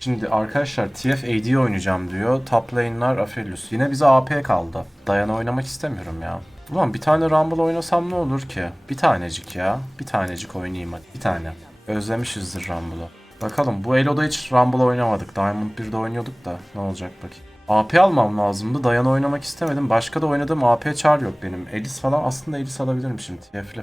Şimdi arkadaşlar TF AD oynayacağım diyor. Top lane'lar Aphelios. Yine bize AP kaldı. Dayana oynamak istemiyorum ya. Ulan bir tane Rumble oynasam ne olur ki? Bir tanecik ya. Bir tanecik oynayayım hadi. Bir tane. Özlemişizdir Rumble'ı. Bakalım bu Elo'da hiç Rumble oynamadık. Diamond 1'de oynuyorduk da ne olacak bakayım. AP almam lazımdı. Dayana oynamak istemedim. Başka da oynadığım AP çar yok benim. Elis falan aslında Elis alabilirim şimdi. TF ile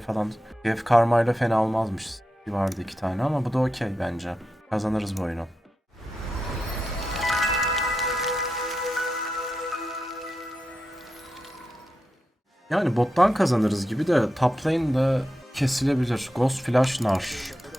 falan. TF Karma ile fena olmazmış. Bir vardı iki tane ama bu da okey bence. Kazanırız bu oyunu. Yani bottan kazanırız gibi de top lane de kesilebilir. Ghost Flash Nar.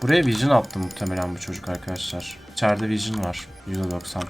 Buraya Vision attı muhtemelen bu çocuk arkadaşlar. İçeride Vision var. %90.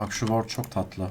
Bak şu ward çok tatlı.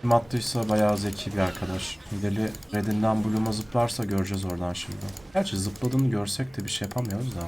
Kim attıysa bayağı zeki bir arkadaş. Mideli Red'inden Bloom'a zıplarsa göreceğiz oradan şimdi. Gerçi zıpladığını görsek de bir şey yapamıyoruz da.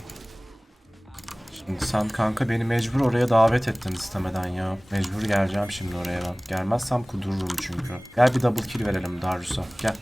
Şimdi sen kanka beni mecbur oraya davet ettin istemeden ya. Mecbur geleceğim şimdi oraya ben. Gelmezsem kudururum çünkü. Gel bir double kill verelim Darius'a. Gel.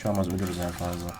Hiç olmaz ölürüz en fazla.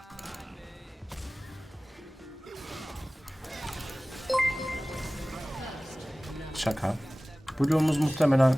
Şaka. Blue'umuz muhtemelen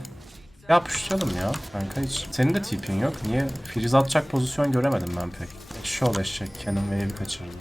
yapıştıralım ya kanka hiç. Senin de tipin yok. Niye? Freeze atacak pozisyon göremedim ben pek. Şol eşek. Canon wave'i kaçırdı.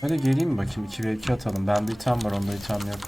Hadi geleyim bakayım 2 ve 2 atalım. Bende item var onda item yok.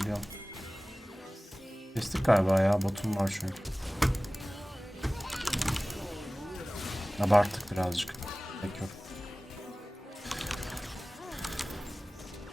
Biliyorum. Kestik galiba ya. Botum var çünkü. Abarttık birazcık. Gerek yok.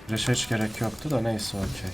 Flash'a hiç gerek yoktu da neyse okey.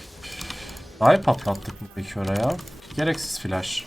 Daha patlattık mı peki oraya? Gereksiz flash.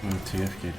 Hmm, TF geliyor.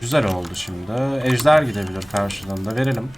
Güzel oldu şimdi. Ejder gidebilir karşıdan da verelim.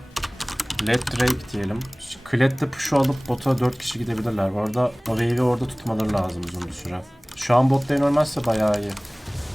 Let Drake diyelim. Klet'te push'u alıp bota 4 kişi gidebilirler. Orada o wave'i orada tutmaları lazım uzun bir süre. Şu an bot lane ölmezse bayağı iyi.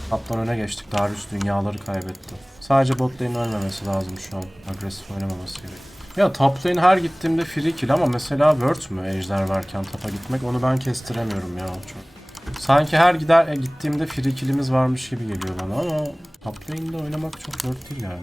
Hattan öne geçtik. Darius dünyaları kaybetti. Sadece bot lane ölmemesi lazım şu an. Agresif oynamaması gerek. Ya top lane her gittiğimde free kill ama mesela word mü ejder varken tapa gitmek onu ben kestiremiyorum ya çok. Sanki her gider e, gittiğimde free kill'imiz varmış gibi geliyor bana ama top lane'de oynamak çok word değil yani.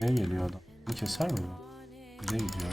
Ne geliyor adam? Keser mi bu? Bize gidiyor.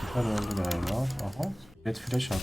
Süper öldü galiba. Aha. Red flash attı.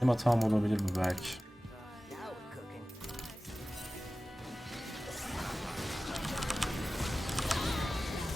Benim hatam olabilir bu belki.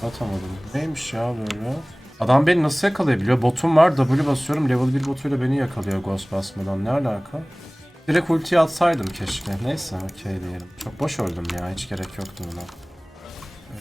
Atamadım. Neymiş ya böyle? Adam beni nasıl yakalayabiliyor? Botum var, W basıyorum. Level 1 botuyla beni yakalıyor Ghost basmadan. Ne alaka? Direkt ultiyi atsaydım keşke. Neyse okey diyelim. Çok boş öldüm ya. Hiç gerek yoktu buna.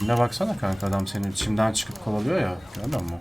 Önüne baksana kanka adam senin içimden çıkıp kovalıyor ya. Görmüyor musun?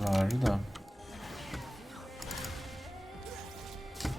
Var da.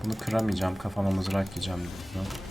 Bunu kıramayacağım. Kafama mızrak yiyeceğim. Bunu.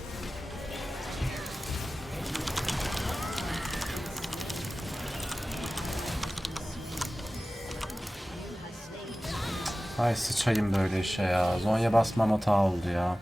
Ay sıçayım böyle işe ya. Zonya basmam hata oldu ya.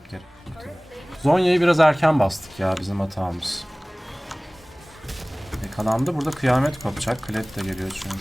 Zonya'yı biraz erken bastık ya bizim hatamız. Yakalandı. Burada kıyamet kopacak. Klet de geliyor çünkü.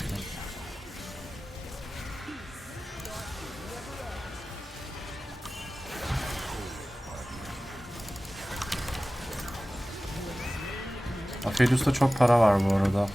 Aphelios'ta çok para var bu arada.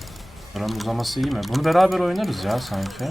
Paranın uzaması iyi mi? Bunu beraber oynarız ya sanki.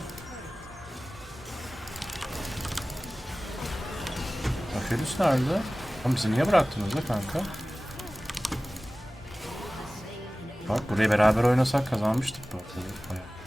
Aphelios nerede? Oğlum bizi niye bıraktınız da kanka? Bak burayı beraber oynasak kazanmıştık bu.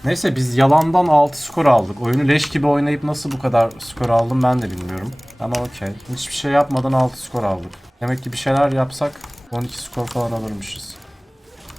Neyse biz yalandan 6 skor aldık. Oyunu leş gibi oynayıp nasıl bu kadar skor aldım ben de bilmiyorum. Ama okey. Hiçbir şey yapmadan 6 skor aldık. Demek ki bir şeyler yapsak 12 skor falan alırmışız.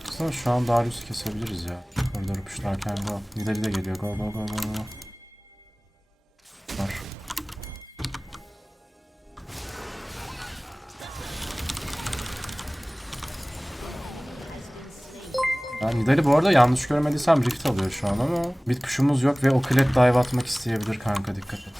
Aslında şu an Darius'u kesebiliriz ya. Koridor puşlarken go. Nidali de geliyor. Go go go go go. Var. Ben Nidali bu arada yanlış görmediysem Rift alıyor şu an ama mid push'umuz yok ve o klet dive atmak isteyebilir kanka dikkat et.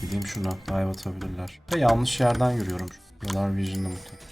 Gideyim şuna dive atabilirler. Ve yanlış yerden yürüyorum. Buralar Vision'da muhtemelen.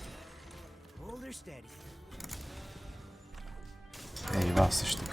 Eyvah sıçtık.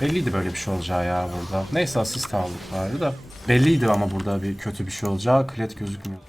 Belliydi böyle bir şey olacağı ya burada. Neyse asist aldık bari da. Belliydi ama burada bir kötü bir şey olacağı. Klet gözükmüyor.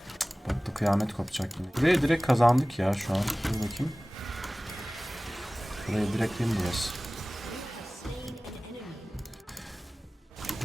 Bak da kıyamet kopacak yine. Buraya direkt kazandık ya şu an. Dur bakayım. Buraya direkt win burası.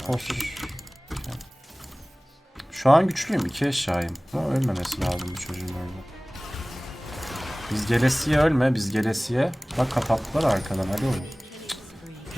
Hoş. Şu an güçlüyüm. iki eşyayım. Ama ölmemesi lazım bu çocuğun orada. Biz gelesiye ölme. Biz gelesiye. Bak kapattılar arkadan. Alo.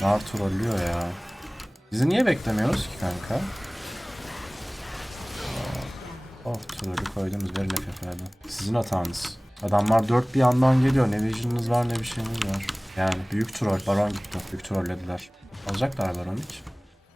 Nar trollüyor ya. Bizi niye beklemiyoruz ki kanka? Oh trollü koydunuz verin FF'den. Sizin hatanız. Adamlar dört bir yandan geliyor. Ne vision'ınız var ne bir şeyiniz var. Yani büyük troll. Baron gitti. Büyük trollediler. Alacaklar Baron hiç.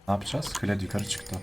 Ne yapacağız? Kled yukarı çıktı.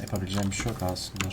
Yapabileceğim bir şey yok aslında.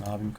Ne yapayım?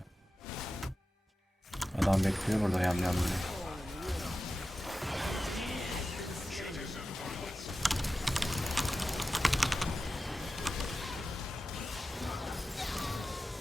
Adam bekliyor burada yam yam diye.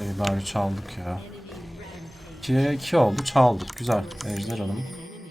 İyi bari çaldık ya. 2'ye 2 oldu çaldık. Güzel. Ejder Hanım.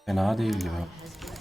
Fena değil gibi.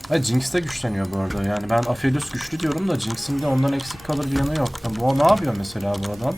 Ha Jinx de güçleniyor bu arada. Yani ben Aphelios güçlü diyorum da Jinx'in de ondan eksik kalır bir yanı yok. Bu ne yapıyor mesela bu adam?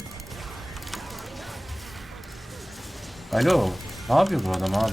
Alo. Ne yapıyor bu adam abi?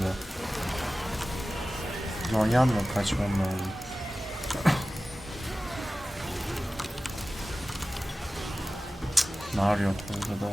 Zonyam yok kaçmam lazım. Nar yok burada da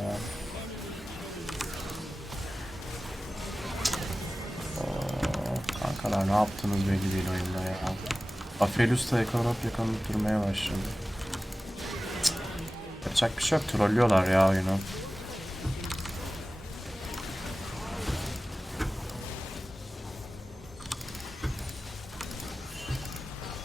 Kankalar ne yaptınız belli değil oyunda ya. Aphelios da yakalanıp yakalanıp durmaya başladı. Cık. Yapacak bir şey yok. Trollüyorlar ya oyunu.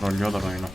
Trollüyorlar oyunu.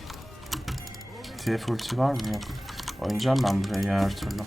TF ulti var mı? Yok. Oynayacağım ben buraya ya her türlü.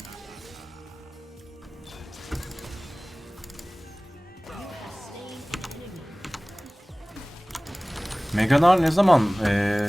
Meganar ne zaman eee,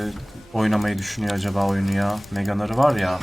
oynamayı düşünüyor acaba oyunu ya? Meganar'ı var ya.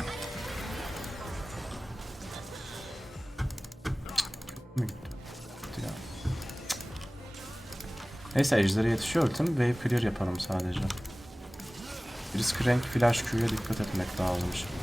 Neyse ejderi yetişiyor ultim. Wave clear yaparım sadece. Blitzcrank flash Q'ya dikkat etmek lazım şimdi.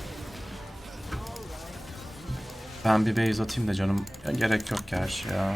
Ben bir base atayım da canım. Ya gerek yok gerçi ya.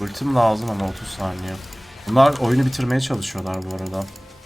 Ultim lazım ama 30 saniye. Bunlar oyunu bitirmeye çalışıyorlar bu arada.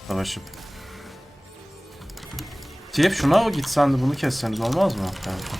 Savaşıp. TF şuna mı gitsen de bunu kesseniz olmaz mı? Kanka?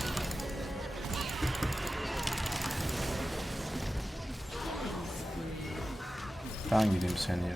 Ben gideyim seni ya.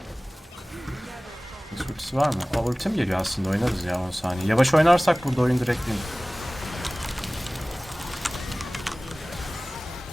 Ultisi var mı? Aa, ultim geliyor aslında oynarız ya 10 saniye. Yavaş oynarsak burada oyun direkt win.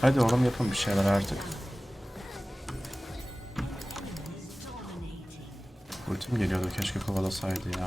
Hadi oğlum yapın bir şeyler artık. Ultim geliyordu keşke kovalasaydı ya.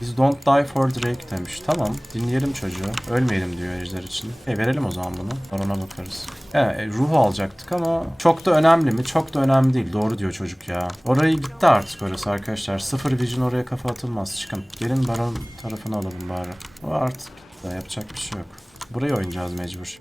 Biz don't die for Drake demiş. Tamam dinleyelim çocuğu. Ölmeyelim diyor ejder için. E verelim o zaman bunu. Barona bakarız. Yani e, ruhu alacaktık ama çok da önemli mi? Çok da önemli değil. Doğru diyor çocuk ya. Orayı gitti artık orası arkadaşlar. Sıfır vision oraya kafa atılmaz. Çıkın. Gelin baron tarafını alalım bari. O artık da yapacak bir şey yok. Burayı oynayacağız mecbur.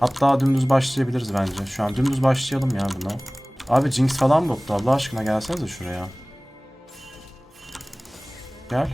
Hatta dümdüz başlayabiliriz bence. Şu an dümdüz başlayalım ya buna. Abi Jinx falan bottu. Allah aşkına gelsenize şuraya. Gel.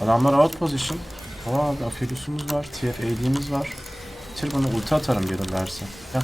Adamlar out position. Aa Aphelios'umuz var. TF AD'miz var. Bitir bunu ulti atarım gelirlerse. Gel.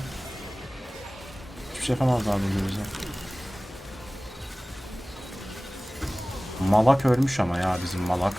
Hiçbir şey yapamazlar burada bize. Malak ölmüş ama ya bizim malak.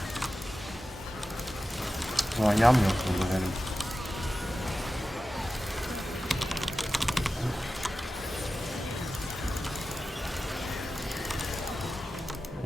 Zonyam yok burada benim.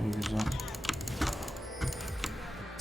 İyi güzel.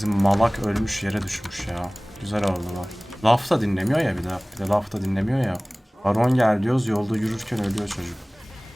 Bizim malak ölmüş yere düşmüş ya. Güzel oldu lan. Laf da dinlemiyor ya bir de. Bir de laf da dinlemiyor ya. Baron gel diyoruz yolda yürürken ölüyor çocuk.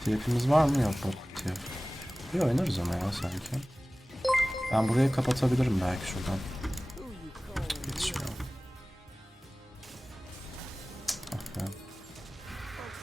TF'imiz var mı? Yok bak TF. Bir oynarız ama ya sanki. Ben burayı kapatabilirim belki şuradan. Yetişmiyor. Ah.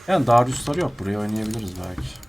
Yani Darius'ları yok. Buraya oynayabiliriz belki.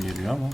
Zonyam geliyor ama.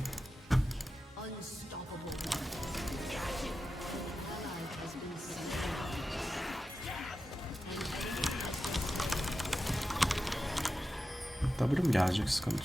W'm gelecek sıkıntı.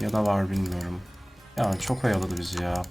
Ya da var bilmiyorum. Ya çok oyaladı bizi ya.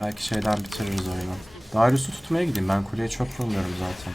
Belki şeyden bitiririz oyunu. Darius'u tutmaya gideyim. Ben kuleye çok vurmuyorum zaten.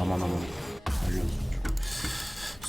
Aman aman. Ölüyoruz.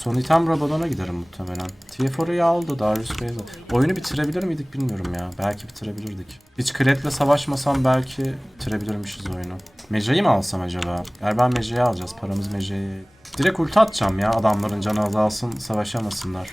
Son item Rabadon'a giderim muhtemelen. TF4'ü aldı Darius Bey'de. Oyunu bitirebilir miydik bilmiyorum ya. Belki bitirebilirdik. Hiç Klet'le savaşmasam belki bitirebilirmişiz oyunu. Mece'yi mi alsam acaba? Eğer ben Mece'yi alacağız. Paramız Mece'yi. Direkt ulti atacağım ya. Adamların canı azalsın. Savaşamasınlar.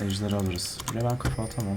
Ejder'i alırız. Buraya ben kafa atamam.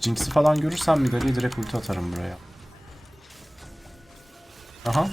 Jinx'i falan görürsem Midori'yi direkt ulti atarım buraya. Aha.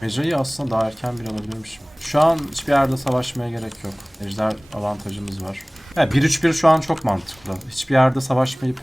Mecra'yı aslında daha erken bir alabilirmişim. Şu an hiçbir yerde savaşmaya gerek yok. Ejder avantajımız var. Ya 1-3-1 şu an çok mantıklı. Hiçbir yerde savaşmayıp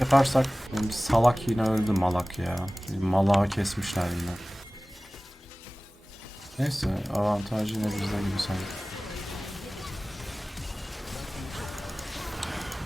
yaparsak benim salak yine öldü malak ya. Malağı kesmişler yine. Neyse avantajı yine bizde gibi sanki.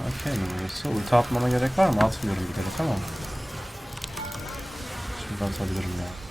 Okey mi burası? Ulti atmama gerek var mı? Atmıyorum bir kere tamam. Şimdi atabilirim ya.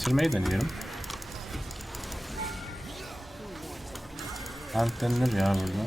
Bitirmeyi deneyelim. Ant denilir ya burada.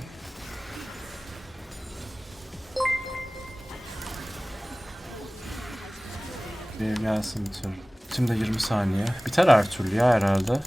Bir gelsin bitir. Şimdi 20 saniye. Biter her türlü ya herhalde.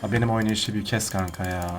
Ha benim oynayışı bir kes kanka ya.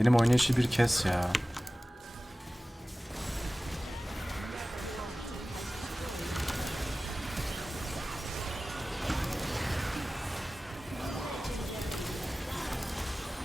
Benim oynayışı bir kes ya.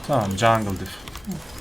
Tamam jungle diff.